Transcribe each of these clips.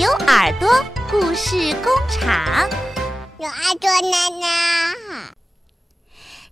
牛耳朵故事工厂，有耳朵奶奶。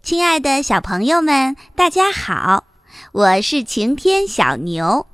亲爱的小朋友们，大家好，我是晴天小牛。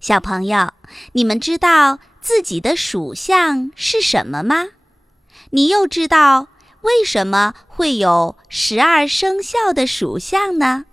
小朋友，你们知道自己的属相是什么吗？你又知道为什么会有十二生肖的属相呢？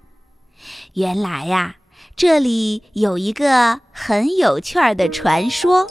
原来呀，这里有一个很有趣儿的传说。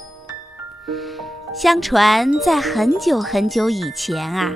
相传，在很久很久以前啊，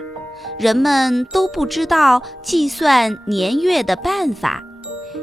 人们都不知道计算年月的办法，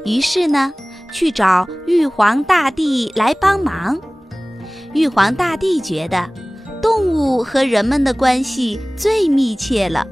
于是呢，去找玉皇大帝来帮忙。玉皇大帝觉得，动物和人们的关系最密切了，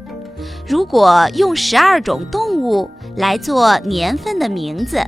如果用十二种动物来做年份的名字，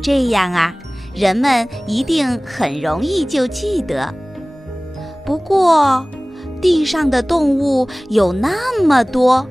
这样啊，人们一定很容易就记得。不过，地上的动物有那么多，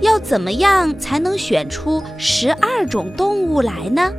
要怎么样才能选出十二种动物来呢？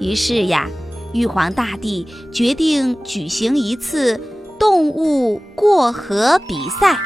于是呀，玉皇大帝决定举行一次动物过河比赛，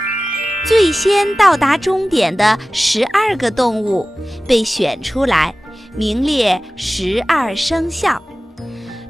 最先到达终点的十二个动物被选出来，名列十二生肖。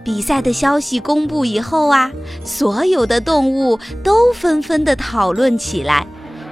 比赛的消息公布以后啊，所有的动物都纷纷地讨论起来，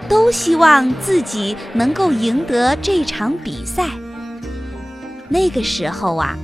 都希望自己能够赢得这场比赛。那个时候啊，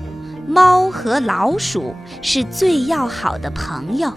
猫和老鼠是最要好的朋友，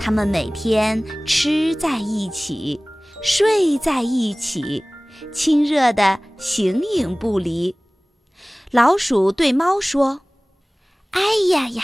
它们每天吃在一起，睡在一起，亲热的形影不离。老鼠对猫说：“哎呀呀！”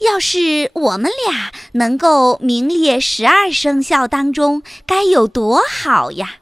要是我们俩能够名列十二生肖当中，该有多好呀！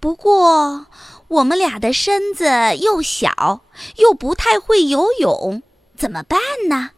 不过我们俩的身子又小，又不太会游泳，怎么办呢？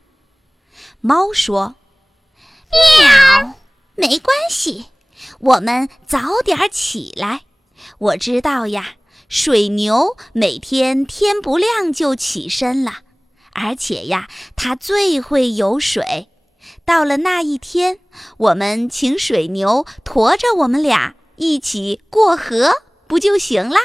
猫说：“喵，没关系，我们早点起来。我知道呀，水牛每天天不亮就起身了。”而且呀，它最会游水。到了那一天，我们请水牛驮着我们俩一起过河，不就行啦？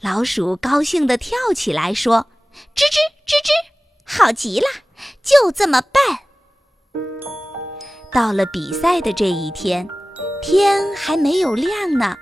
老鼠高兴地跳起来说：“吱吱吱吱，好极了，就这么办。”到了比赛的这一天，天还没有亮呢，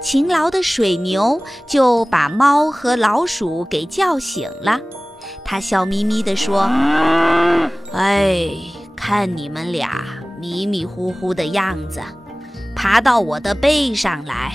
勤劳的水牛就把猫和老鼠给叫醒了。他笑眯眯地说：“哎，看你们俩迷迷糊糊的样子，爬到我的背上来，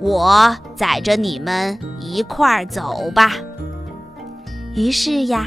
我载着你们一块儿走吧。”于是呀，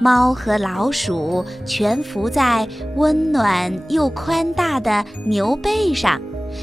猫和老鼠全伏在温暖又宽大的牛背上，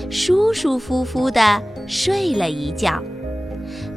舒舒服服地睡了一觉。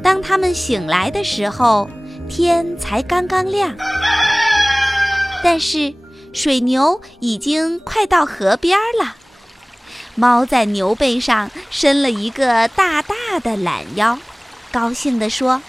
当他们醒来的时候，天才刚刚亮，但是水牛已经快到河边了。猫在牛背上伸了一个大大的懒腰，高兴地说：“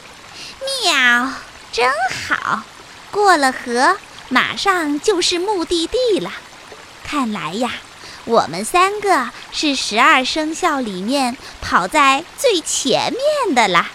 喵，真好！过了河，马上就是目的地了。看来呀，我们三个是十二生肖里面跑在最前面的啦。”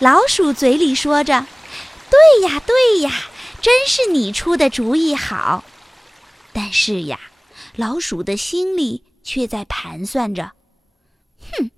老鼠嘴里说着：“对呀，对呀，真是你出的主意好。”但是呀，老鼠的心里却在盘算着：“哼，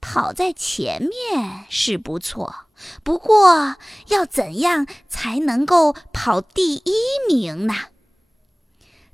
跑在前面是不错，不过要怎样才能够跑第一名呢？”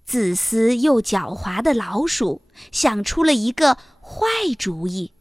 自私又狡猾的老鼠想出了一个坏主意，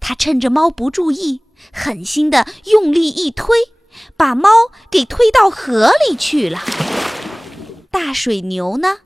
它趁着猫不注意。狠心地用力一推，把猫给推到河里去了。大水牛呢，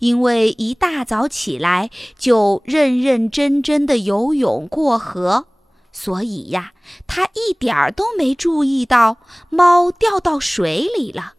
因为一大早起来就认认真真的游泳过河，所以呀，它一点儿都没注意到猫掉到水里了。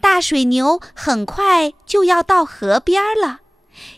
大水牛很快就要到河边了，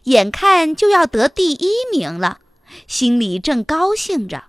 眼看就要得第一名了，心里正高兴着，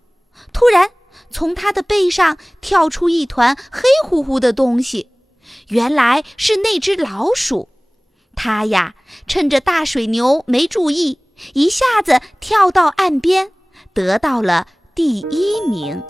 突然。从他的背上跳出一团黑乎乎的东西，原来是那只老鼠。他呀，趁着大水牛没注意，一下子跳到岸边，得到了第一名。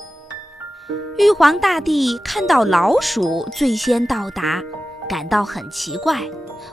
玉皇大帝看到老鼠最先到达，感到很奇怪，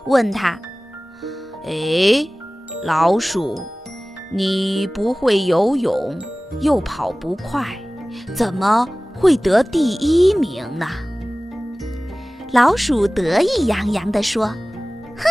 问他：“哎，老鼠，你不会游泳，又跑不快，怎么会得第一名呢？”老鼠得意洋洋地说。哼，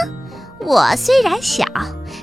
我虽然小，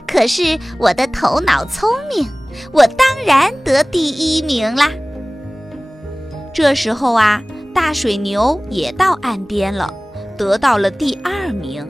可是我的头脑聪明，我当然得第一名啦。这时候啊，大水牛也到岸边了，得到了第二名。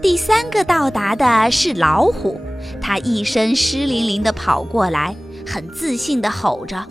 第三个到达的是老虎，它一身湿淋淋地跑过来，很自信地吼着：“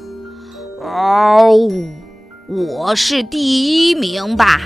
嗷，我是第一名吧。”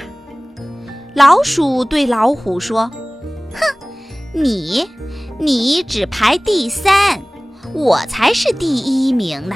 老鼠对老虎说：“哼，你，你只排第三，我才是第一名呢。”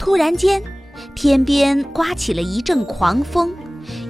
突然间，天边刮起了一阵狂风，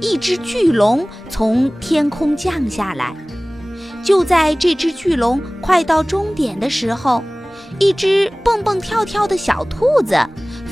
一只巨龙从天空降下来。就在这只巨龙快到终点的时候，一只蹦蹦跳跳的小兔子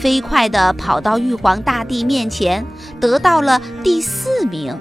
飞快地跑到玉皇大帝面前，得到了第四名。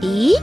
咦，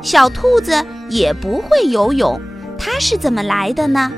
小兔子也不会游泳，它是怎么来的呢？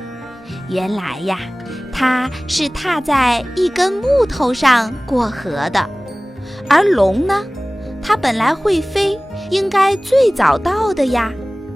原来呀，它是踏在一根木头上过河的。而龙呢，它本来会飞，应该最早到的呀。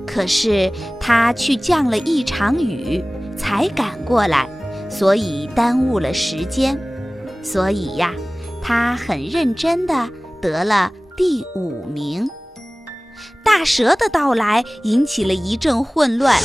可是它去降了一场雨，才赶过来，所以耽误了时间。所以呀，它很认真的得了第五名。大蛇的到来引起了一阵混乱，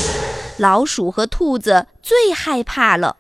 老鼠和兔子最害怕了，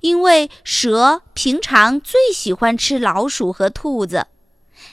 因为蛇平常最喜欢吃老鼠和兔子，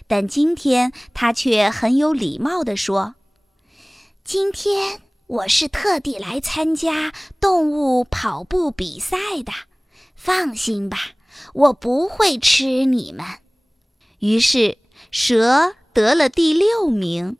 但今天它却很有礼貌地说：“今天我是特地来参加动物跑步比赛的，放心吧，我不会吃你们。”于是蛇得了第六名。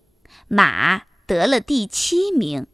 马得了第七名，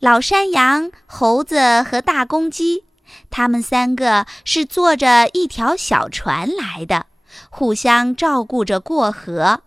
老山羊、猴子和大公鸡，他们三个是坐着一条小船来的，互相照顾着过河。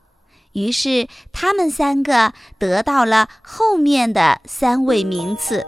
于是他们三个得到了后面的三位名次。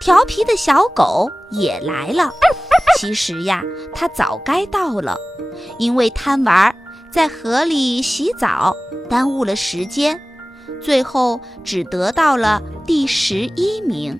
调皮的小狗也来了，其实呀，它早该到了，因为贪玩，在河里洗澡，耽误了时间。最后只得到了第十一名。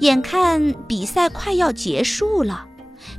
眼看比赛快要结束了，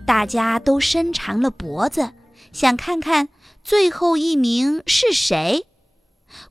大家都伸长了脖子，想看看最后一名是谁。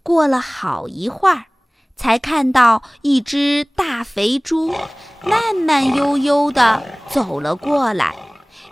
过了好一会儿，才看到一只大肥猪慢慢悠悠地走了过来，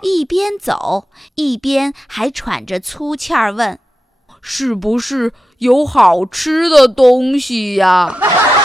一边走一边还喘着粗气儿问。是不是有好吃的东西呀？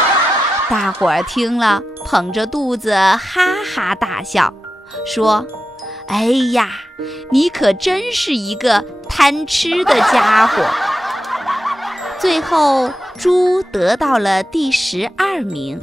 大伙儿听了，捧着肚子哈哈大笑，说：“哎呀，你可真是一个贪吃的家伙！”最后，猪得到了第十二名。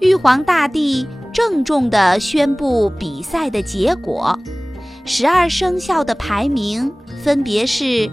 玉皇大帝郑重地宣布比赛的结果：十二生肖的排名分别是。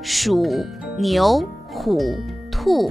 鼠、牛、虎、兔、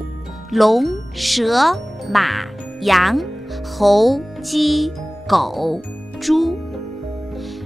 龙、蛇、马、羊、猴、鸡、狗、猪。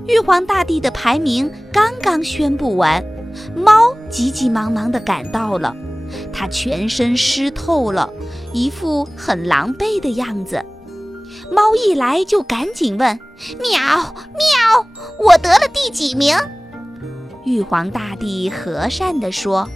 玉皇大帝的排名刚刚宣布完，猫急急忙忙地赶到了，它全身湿透了，一副很狼狈的样子。猫一来就赶紧问：“喵喵，我得了第几名？”玉皇大帝和善地说：“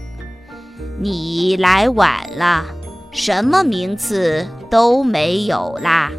你来晚了，什么名次都没有啦。”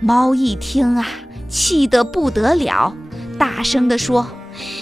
猫一听啊，气得不得了，大声地说：“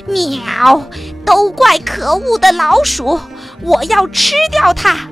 喵！都怪可恶的老鼠，我要吃掉它！”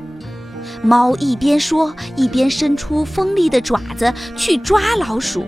猫一边说，一边伸出锋利的爪子去抓老鼠。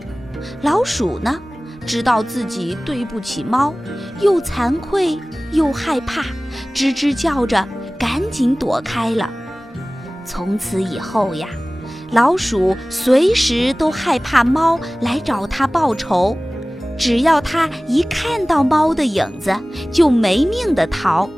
老鼠呢？知道自己对不起猫，又惭愧又害怕，吱吱叫着，赶紧躲开了。从此以后呀，老鼠随时都害怕猫来找它报仇，只要它一看到猫的影子，就没命的逃。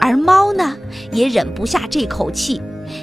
而猫呢，也忍不下这口气，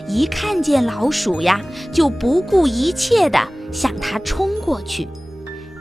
一看见老鼠呀，就不顾一切地向它冲过去。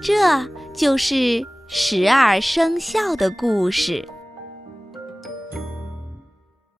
这就是十二生肖的故事。